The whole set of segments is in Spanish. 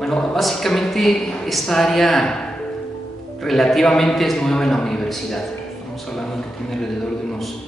Bueno, básicamente esta área relativamente es nueva en la universidad. Estamos hablando que tiene alrededor de unos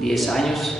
10 años,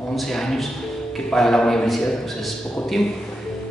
11 años, que para la universidad pues es poco tiempo.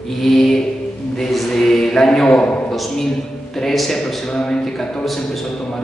Y desde el año 2013 aproximadamente 14 empezó a tomar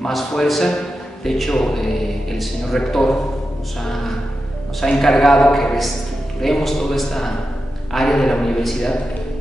más fuerza. De hecho, eh, el señor rector nos ha, nos ha encargado que reestructuremos toda esta área de la universidad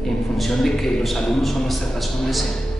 en función de que los alumnos son nuestra razón de ser.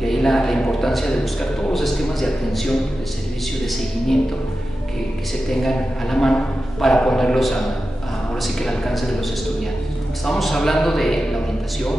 De ahí la, importancia de buscar todos los esquemas de atención, de servicio, de seguimiento que, que se tengan a la mano para ponerlos a, ahora sí que al alcance de los estudiantes. Estamos hablando de la orientación,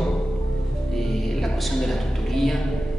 eh, la cuestión de la tutoría,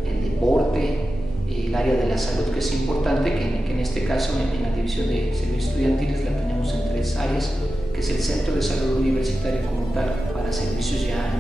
el deporte, el área de la salud que es importante, que, en este caso en, la división de servicios estudiantiles la tenemos en tres áreas, que es el Centro de Salud Universitario como tal, para servicios ya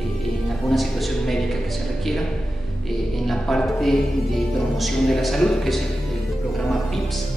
eh, en alguna situación médica que se requiera, eh, en la parte de promoción de la salud, que es el, programa PIPS,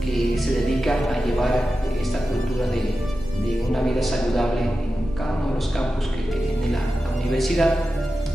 que se dedica a llevar esta cultura de, una vida saludable en cada uno de los campos que, tiene la, universidad,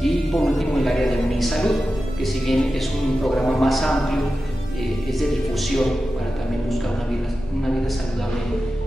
y por último el área de Unisalud, que si bien es un programa más amplio, eh, es de difusión para también buscar una vida, una vida saludable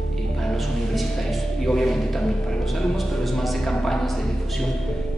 los alumnos, pero es más de campañas de difusión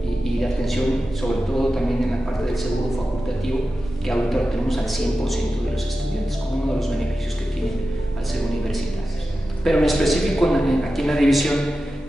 y, de atención, sobre todo también en la parte del seguro facultativo, que ahorita lo tenemos al 100% de los estudiantes como uno de los beneficios que tienen al ser universitarios. Pero en específico aquí en la división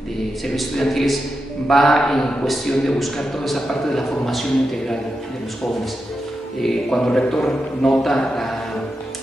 de servicios estudiantiles va en cuestión de buscar toda esa parte de la formación integral de los jóvenes. Eh, cuando el rector nota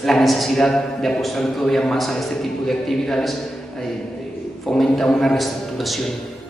la, necesidad de apostar todavía más a este tipo de actividades, eh, fomenta una reestructuración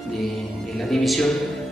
de, la división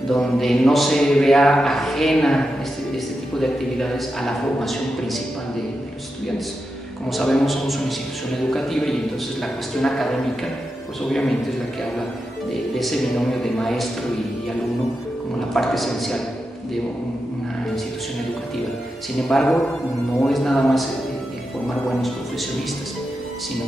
donde no se vea ajena este, este, tipo de actividades a la formación principal de, de los estudiantes. Como sabemos, somos una institución educativa y entonces la cuestión académica, pues obviamente es la que habla de, ese binomio de maestro y, alumno como la parte esencial de una institución educativa. Sin embargo, no es nada más formar buenos profesionistas, sino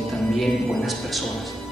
también buenas personas.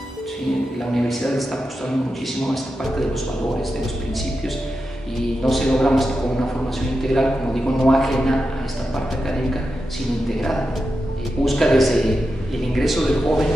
La universidad está apostando muchísimo a esta parte de los valores, de los principios, y no se logra más que con una formación integral, como digo, no ajena a esta parte académica, sino integrada. Busca desde el ingreso del joven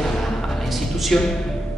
a la, institución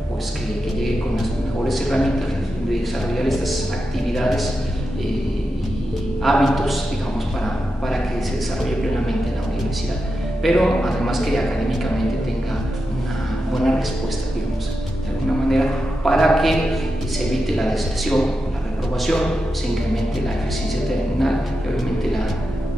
pues que, que, llegue con las mejores herramientas de desarrollar estas actividades eh, y hábitos, digamos, para, para que se desarrolle plenamente en la universidad, pero además que académicamente tenga una buena respuesta, digamos, de alguna manera, para que se evite la deserción, la reprobación, se incremente la eficiencia terminal y obviamente la,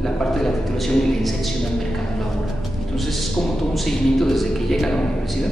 la parte de la titulación y la inserción al mercado laboral. Entonces es como todo un seguimiento desde que llega a la universidad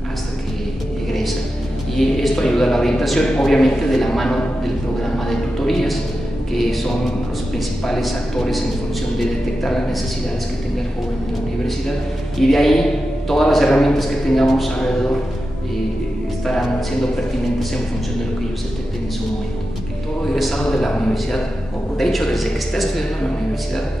hasta que egresa. Y esto ayuda a la orientación, obviamente de la mano del programa de tutorías, que son los principales actores en función de detectar las necesidades que tenga el joven en la universidad. Y de ahí todas las herramientas que tengamos alrededor eh, estarán siendo pertinentes en función de lo que ellos detecten en su momento. Que todo egresado de la universidad, o de hecho desde que está estudiando en la universidad,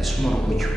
es un orgullo.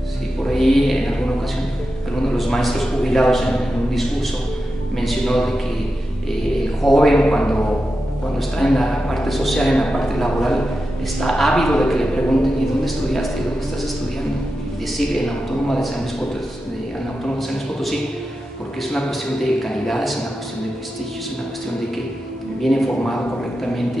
Sí, por ahí en alguna ocasión alguno de los maestros jubilados en un discurso mencionó de que eh, el joven cuando, cuando está en la parte social, en la parte laboral, está ávido de que le pregunten ¿y dónde estudiaste? ¿y dónde estás estudiando? Y decir en la Autónoma de San Luis Potosí, en la Autónoma de San Luis Potosí, porque es una cuestión de calidad, es una cuestión de prestigio, es una cuestión de que viene formado correctamente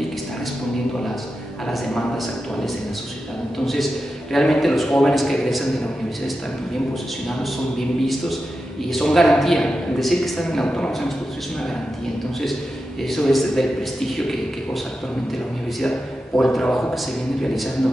y que está respondiendo a las, a las demandas actuales de la sociedad. Entonces, realmente los jóvenes que egresan de la universidad están bien posicionados, son bien vistos y son garantía. El decir que están en la Autónoma es una garantía. Entonces, eso es del prestigio que, que, goza actualmente la universidad por el trabajo que se viene realizando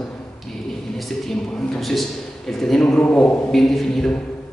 eh, en este tiempo. Entonces, el tener un grupo bien definido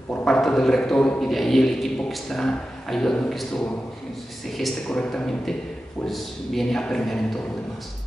por parte del rector y de ahí el equipo que está ayudando a que esto se geste correctamente, pues viene a permear en todo lo demás.